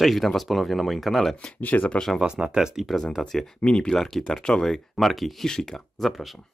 Cześć, witam Was ponownie na moim kanale. Dzisiaj zapraszam Was na test i prezentację mini pilarki tarczowej marki Hishika. Zapraszam.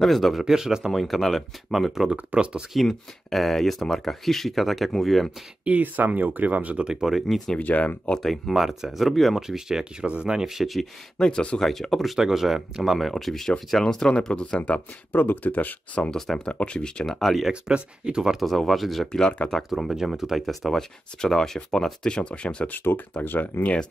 No więc dobrze, pierwszy raz na moim kanale mamy produkt prosto z Chin. E, jest to marka Hishika, tak jak mówiłem, i sam nie ukrywam, że do tej pory nic nie widziałem o tej marce. Zrobiłem oczywiście jakieś rozeznanie w sieci. No i co, słuchajcie, oprócz tego, że mamy oczywiście oficjalną stronę producenta, produkty też są dostępne oczywiście na AliExpress. I tu warto zauważyć, że pilarka ta, którą będziemy tutaj testować, sprzedała się w ponad 1800 sztuk, także nie jest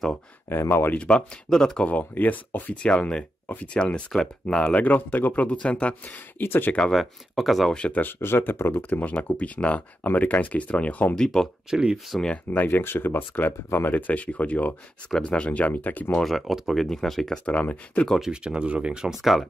to e, mała liczba. Dodatkowo jest oficjalny oficjalny sklep na Allegro tego producenta. I co ciekawe, okazało się też, że te produkty można kupić na amerykańskiej stronie Home Depot, czyli w sumie największy chyba sklep w Ameryce, jeśli chodzi o sklep z narzędziami, taki może odpowiednik naszej Castoramy, tylko oczywiście na dużo większą skalę.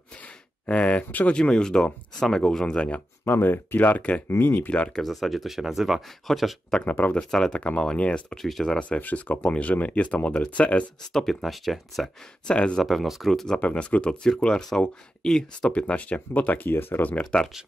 E, przechodzimy już do samego urządzenia. Mamy pilarkę, mini pilarkę w zasadzie to się nazywa, chociaż tak naprawdę wcale taka mała nie jest. Oczywiście zaraz sobie wszystko pomierzymy. Jest to model CS115C. CS zapewne skrót, zapewne skrót od Circular Saw i 115, bo taki jest rozmiar tarczy.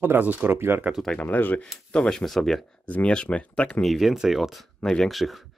Od razu, skoro pilarka tutaj nam leży, to weźmy sobie, zmierzmy tak mniej więcej od największych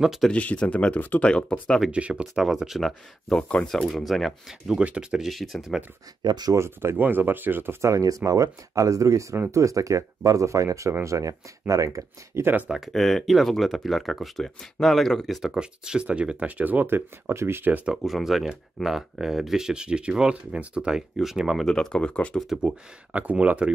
no 40 cm. Tutaj od podstawy, gdzie się podstawa zaczyna do końca urządzenia, długość to 40 cm. Ja przyłożę tutaj dłoń, zobaczcie, że to wcale nie jest małe, ale z drugiej strony tu jest takie bardzo fajne przewężenie na rękę. I teraz tak, e, ile w ogóle ta pilarka kosztuje? Na Allegro jest to koszt 319 zł. Oczywiście jest to urządzenie na 230 e, V, więc tutaj już nie mamy dodatkowych kosztów typu akumulator i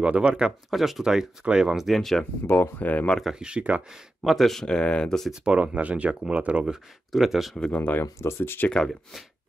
ładowarka, chociaż tutaj skleję Wam zdjęcie, bo e, marka Hishika ma też dosyć sporo narzędzi akumulatorowych, które też wyglądają dosyć ciekawie.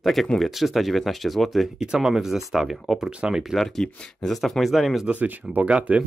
Tak jak mówię, 319 zł i co mamy w zestawie? Oprócz samej pilarki, zestaw moim zdaniem jest dosyć bogaty,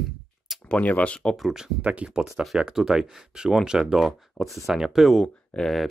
ponieważ oprócz takich podstaw jak tutaj przyłączę do odsysania pyłu, e,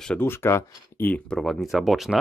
i prowadnica boczna,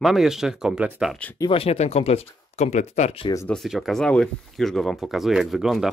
mamy jeszcze komplet tarczy. I właśnie ten komplet, komplet tarczy jest dosyć okazały, już go Wam pokazuję jak wygląda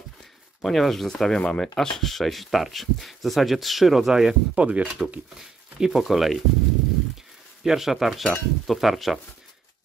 ponieważ w zestawie mamy aż 6 tarcz. W zasadzie 3 rodzaje po dwie sztuki. I po kolei. Pierwsza tarcza to tarcza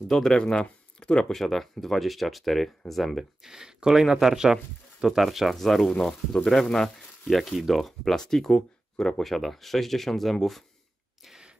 do drewna, która posiada 24 zęby. Kolejna tarcza to tarcza zarówno do drewna, jak i do plastiku, która posiada 60 zębów.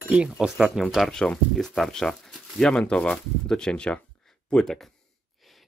I ostatnią tarczą jest tarcza diamentowa do cięcia płytek.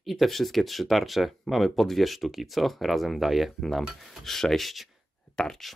I te wszystkie trzy tarcze mamy po dwie sztuki, co razem daje nam sześć tarcz.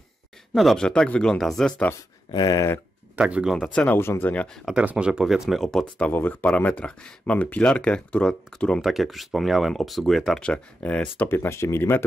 No dobrze, tak wygląda zestaw. E, tak wygląda cena urządzenia, a teraz może powiedzmy o podstawowych parametrach. Mamy pilarkę, która, którą tak jak już wspomniałem obsługuje tarczę 115 mm,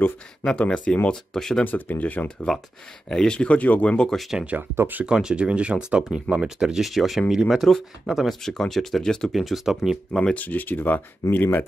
natomiast jej moc to 750 W. E, jeśli chodzi o głębokość cięcia, to przy kącie 90 stopni mamy 48 mm, natomiast przy kącie 45 stopni mamy 32 mm.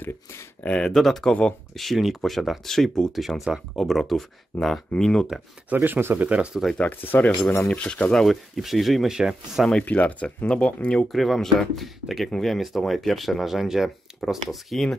E, dodatkowo silnik posiada 3,5 tysiąca obrotów na minutę. Zabierzmy sobie teraz tutaj te akcesoria, żeby nam nie przeszkadzały i przyjrzyjmy się samej pilarce. No bo nie ukrywam, że tak jak mówiłem, jest to moje pierwsze narzędzie prosto z Chin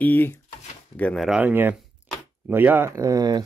i generalnie no ja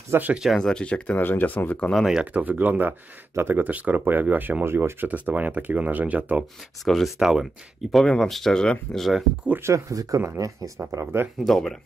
y, zawsze chciałem zobaczyć, jak te narzędzia są wykonane, jak to wygląda, dlatego też skoro pojawiła się możliwość przetestowania takiego narzędzia, to skorzystałem. I powiem Wam szczerze, że kurczę, wykonanie jest naprawdę dobre.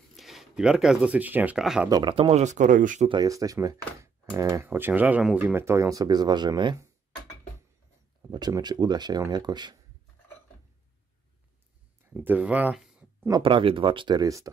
Pilarka jest dosyć ciężka. Aha, dobra, to może skoro już tutaj jesteśmy y, o ciężarze mówimy, to ją sobie zważymy. Zobaczymy, czy uda się ją jakoś. Dwa, no prawie 2400.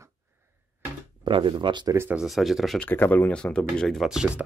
Prawie 2400, w zasadzie troszeczkę kabel uniosłem to bliżej 2300.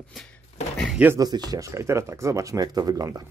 Jest dosyć ciężka. I teraz tak, zobaczmy jak to wygląda.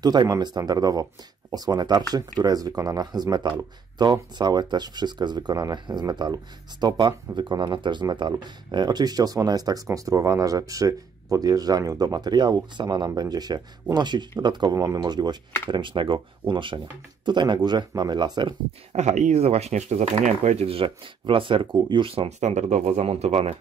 Tutaj mamy standardowo osłonę tarczy, która jest wykonana z metalu. To całe też wszystko jest wykonane z metalu. Stopa wykonana też z metalu. E, oczywiście osłona jest tak skonstruowana, że przy podjeżdżaniu do materiału sama nam będzie się unosić. Dodatkowo mamy możliwość ręcznego unoszenia. Tutaj na górze mamy laser. Aha, i właśnie jeszcze zapomniałem powiedzieć, że w laserku już są standardowo zamontowane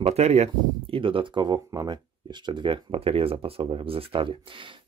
baterie i dodatkowo mamy jeszcze dwie baterie zapasowe w zestawie.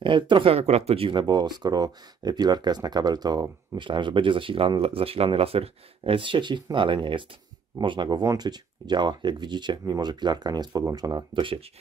E, trochę akurat to dziwne, bo skoro pilarka jest na kabel, to myślałem, że będzie zasilany, zasilany laser e, z sieci, no ale nie jest. Można go włączyć, działa jak widzicie, mimo że pilarka nie jest podłączona do sieci.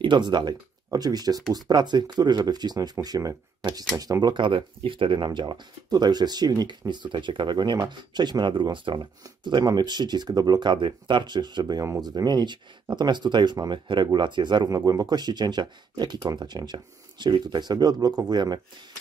Idąc dalej, oczywiście spust pracy, który żeby wcisnąć musimy nacisnąć tą blokadę i wtedy nam działa. Tutaj już jest silnik, nic tutaj ciekawego nie ma. Przejdźmy na drugą stronę. Tutaj mamy przycisk do blokady tarczy, żeby ją móc wymienić. Natomiast tutaj już mamy regulację zarówno głębokości cięcia, jak i kąta cięcia. Czyli tutaj sobie odblokowujemy.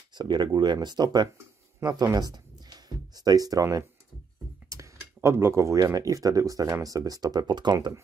sobie regulujemy stopę, natomiast z tej strony odblokowujemy i wtedy ustawiamy sobie stopę pod kątem.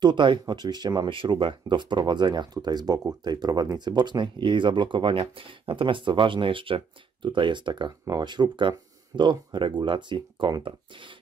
Tutaj oczywiście mamy śrubę do wprowadzenia tutaj z boku tej prowadnicy bocznej i jej zablokowania. Natomiast co ważne jeszcze, tutaj jest taka mała śrubka do regulacji kąta.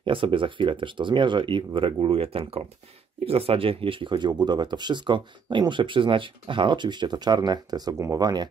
Ja sobie za chwilę też to zmierzę i wyreguluję ten kąt. I w zasadzie, jeśli chodzi o budowę, to wszystko. No i muszę przyznać, aha, oczywiście to czarne, to jest ogumowanie,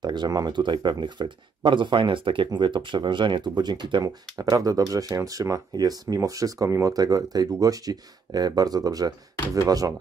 Także mamy tutaj pewny chwyt. Bardzo fajne jest, tak jak mówię, to przewężenie tu, bo dzięki temu naprawdę dobrze się ją trzyma. Jest mimo wszystko, mimo tego, tej długości, e, bardzo dobrze wyważona.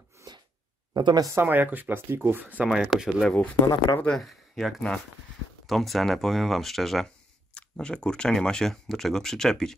Natomiast sama jakość plastików, sama jakość odlewów, no naprawdę jak na tą cenę, powiem Wam szczerze, no że kurczę, nie ma się do czego przyczepić.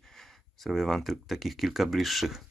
Zrobię Wam takich kilka bliższych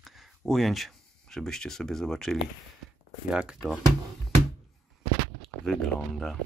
ujęć, żebyście sobie zobaczyli, jak to wygląda.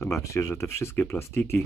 Zobaczcie, że te wszystkie plastiki,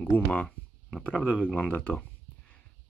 guma, naprawdę wygląda to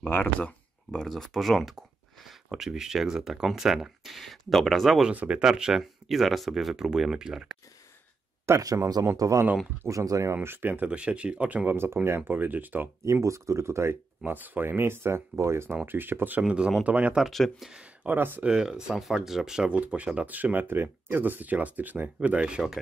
bardzo, bardzo w porządku. Oczywiście jak za taką cenę. Dobra, założę sobie tarczę i zaraz sobie wypróbujemy pilarkę. Tarczę mam zamontowaną, urządzenie mam już wpięte do sieci. O czym Wam zapomniałem powiedzieć to imbus, który tutaj ma swoje miejsce, bo jest nam oczywiście potrzebny do zamontowania tarczy oraz y, sam fakt, że przewód posiada 3 metry, jest dosyć elastyczny, wydaje się ok.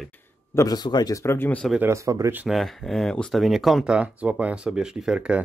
Dobrze, słuchajcie, sprawdzimy sobie teraz fabryczne e, ustawienie kąta. Złapałem sobie szlifierkę,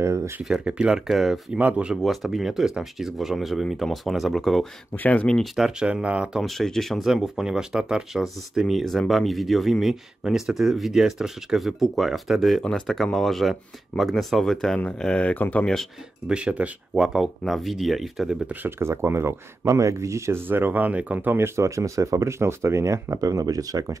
e, szlifierkę, pilarkę w imadło, żeby była stabilnie. Tu jest tam ścisk włożony, żeby mi tą osłonę zablokował. Musiałem zmienić tarczę na tą 60 zębów, ponieważ ta tarcza z, tymi zębami widiowymi, no niestety widia jest troszeczkę wypukła, a wtedy ona jest taka mała, że magnesowy ten e, kątomierz by się też łapał na widię i wtedy by troszeczkę zakłamywał. Mamy, jak widzicie, zerowany kątomierz. Zobaczymy sobie fabryczne ustawienie. Na pewno będzie trzeba jakąś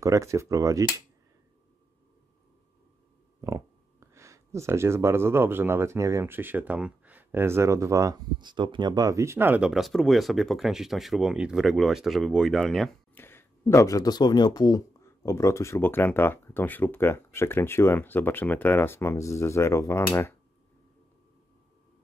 korekcję wprowadzić wprowadzić. O. W zasadzie jest bardzo dobrze, nawet nie wiem czy się tam 0,2 e, stopnia bawić. No ale dobra, spróbuję sobie pokręcić tą śrubą i wyregulować to, żeby było idealnie. Dobrze, dosłownie o pół obrotu śrubokręta tą śrubkę przekręciłem. Zobaczymy teraz, mamy zerowane.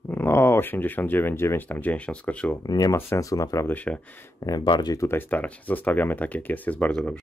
No 89,9 tam 90 skoczyło. Nie ma sensu naprawdę się e, bardziej tutaj starać. Zostawiamy tak jak jest, jest bardzo dobrze.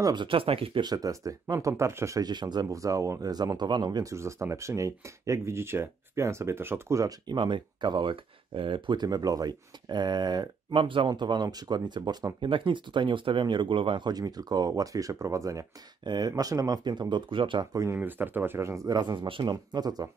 No dobrze, czas na jakieś pierwsze testy. Mam tą tarczę 60 zębów za, e, zamontowaną, więc już zostanę przy niej. Jak widzicie, wpiąłem sobie też odkurzacz i mamy kawałek e, płyty meblowej. E, mam zamontowaną przykładnicę boczną, jednak nic tutaj nie ustawiam, nie regulowałem, chodzi mi tylko o łatwiejsze prowadzenie. E, maszynę mam wpiętą do odkurzacza, powinien mi wystartować razem, razem z maszyną. No to co?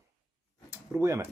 Próbujemy.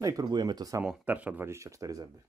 No i próbujemy to samo, tarcza 24 zęby.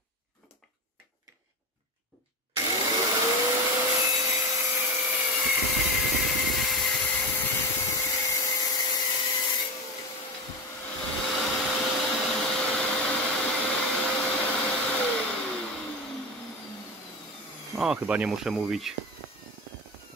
No, chyba nie muszę mówić,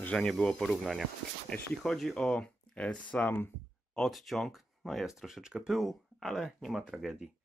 że nie było porównania. Jeśli chodzi o e, sam odciąg, no jest troszeczkę pyłu, ale nie ma tragedii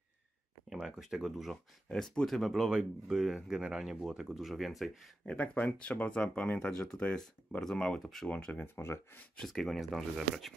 nie ma jakoś tego dużo. E, z płyty meblowej by generalnie było tego dużo więcej. Jednak trzeba zapamiętać, że tutaj jest bardzo małe to przyłącze, więc może wszystkiego nie zdąży zebrać.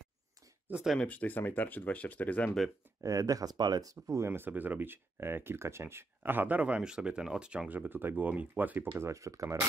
Zostajemy przy tej samej tarczy 24 zęby, e, decha z palec, spróbujemy sobie zrobić e, kilka cięć. Aha, darowałem już sobie ten odciąg, żeby tutaj było mi łatwiej pokazywać przed kamerą.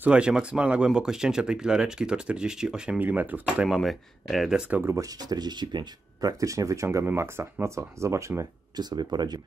Słuchajcie, maksymalna głębokość cięcia tej pilareczki to 48 mm. Tutaj mamy e, deskę o grubości 45. Praktycznie wyciągamy maksa. No co, zobaczymy, czy sobie poradzimy.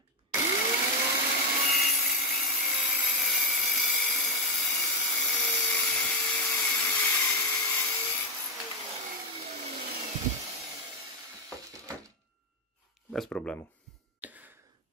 Bez problemu.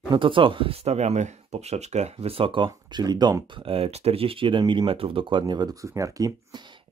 No to co? Stawiamy poprzeczkę wysoko, czyli dąb 41 mm dokładnie według suwmiarki.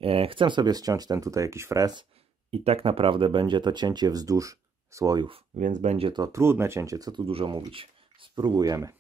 E, chcę sobie ściąć ten tutaj jakiś frez i tak naprawdę będzie to cięcie wzdłuż słojów, więc będzie to trudne cięcie, co tu dużo mówić. Spróbujemy.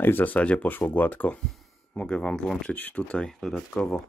No i w zasadzie poszło gładko. Mogę Wam włączyć tutaj dodatkowo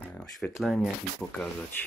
e, oświetlenie i pokazać.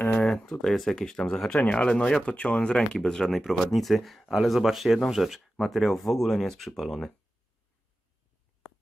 E, tutaj jest jakieś tam zahaczenie, ale no ja to ciąłem z ręki bez żadnej prowadnicy. Ale zobaczcie jedną rzecz. Materiał w ogóle nie jest przypalony.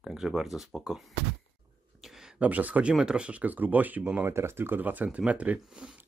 Także bardzo spoko. Dobrze, schodzimy troszeczkę z grubości, bo mamy teraz tylko 2 cm,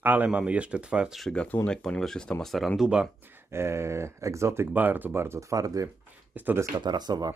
ale mamy jeszcze twardszy gatunek, ponieważ jest to masaranduba. E, egzotyk bardzo, bardzo twardy. Jest to deska tarasowa.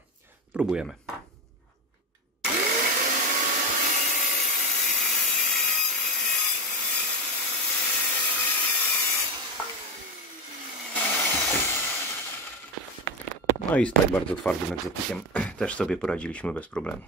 Próbujemy. No i z tak bardzo twardym egzotykiem też sobie poradziliśmy bez problemu.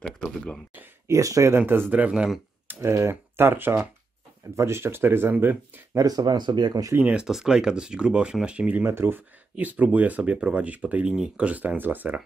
Tak to wygląda. I jeszcze jeden test z drewnem. E, tarcza 24 zęby. Narysowałem sobie jakąś linię, jest to sklejka dosyć gruba, 18 mm i spróbuję sobie prowadzić po tej linii, korzystając z lasera.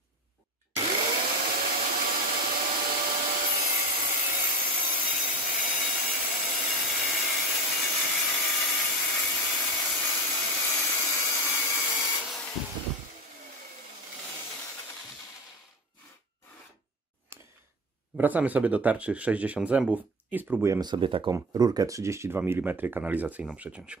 Wracamy sobie do tarczy 60 zębów i spróbujemy sobie taką rurkę 32 mm kanalizacyjną przeciąć.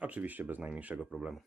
Oczywiście bez najmniejszego problemu.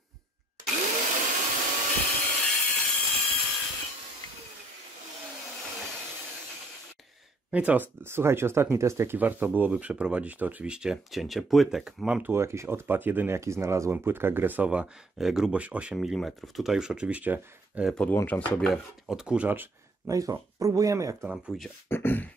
No i co, słuchajcie, ostatni test, jaki warto byłoby przeprowadzić, to oczywiście cięcie płytek. Mam tu jakiś odpad, jedyny jaki znalazłem, płytka gresowa, e, grubość 8 mm. Tutaj już oczywiście e, podłączam sobie odkurzacz. No i co, próbujemy jak to nam pójdzie.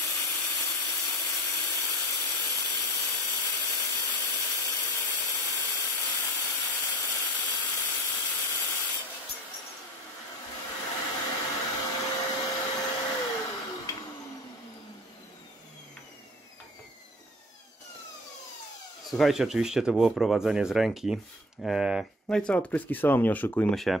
Słuchajcie, oczywiście to było prowadzenie z ręki. E, no i co, odpryski są, nie oszukujmy się.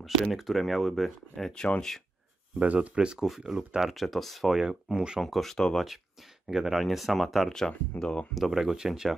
Maszyny, które miałyby e, ciąć bez odprysków lub tarcze, to swoje muszą kosztować. Generalnie sama tarcza do dobrego cięcia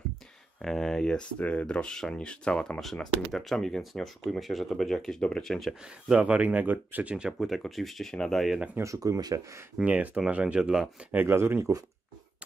e, jest droższa niż cała ta maszyna z tymi tarczami, więc nie oszukujmy się, że to będzie jakieś dobre cięcie. Do awaryjnego przecięcia płytek oczywiście się nadaje, jednak nie oszukujmy się, nie jest to narzędzie dla glazurników.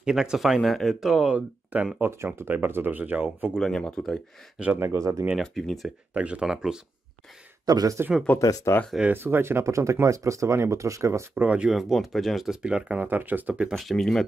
Jednak co fajne, y, to ten odciąg tutaj bardzo dobrze działał. W ogóle nie ma tutaj żadnego zadymienia w piwnicy, także to na plus. Dobrze, jesteśmy po testach. E, słuchajcie, na początek małe sprostowanie, bo troszkę Was wprowadziłem w błąd. Powiedziałem, że to jest pilarka na tarczę 115 mm.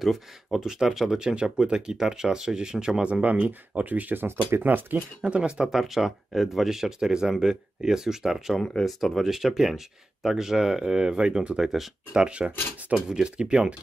Otóż tarcza do cięcia płytek i tarcza z 60 zębami oczywiście są 115, natomiast ta tarcza 24 e, zęby jest już tarczą 125. Także wejdą tutaj też tarcze 125.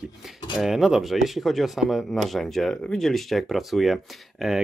No dobrze, jeśli chodzi o same narzędzie, widzieliście jak pracuje.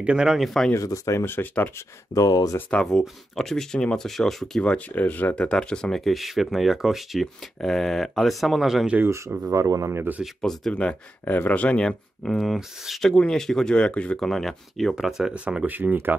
Generalnie fajnie, że dostajemy 6 tarcz do zestawu. Oczywiście nie ma co się oszukiwać, e, że te tarcze są jakiejś świetnej jakości, e, ale samo narzędzie już wywarło na mnie dosyć pozytywne e, wrażenie, mm, szczególnie jeśli chodzi o jakość wykonania i o pracę samego silnika.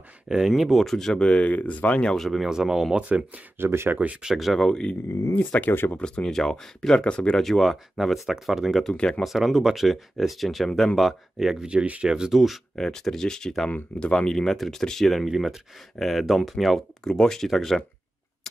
Nie było czuć, żeby zwalniał, żeby miał za mało mocy, żeby się jakoś przegrzewał i nic takiego się po prostu nie działo. Pilarka sobie radziła nawet z tak twardym gatunkiem jak Masaranduba, czy z cięciem dęba, jak widzieliście wzdłuż 42 mm, 41 mm dąb miał grubości, także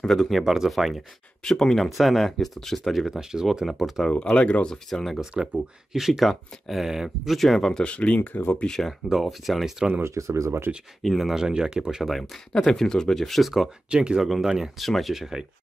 według mnie bardzo fajnie. Przypominam cenę, jest to 319 zł na portalu Allegro z oficjalnego sklepu Hishika. E, wrzuciłem Wam też link w opisie do oficjalnej strony, możecie sobie zobaczyć inne narzędzia, jakie posiadają. Na ten film to już będzie wszystko. Dzięki za oglądanie, trzymajcie się, hej!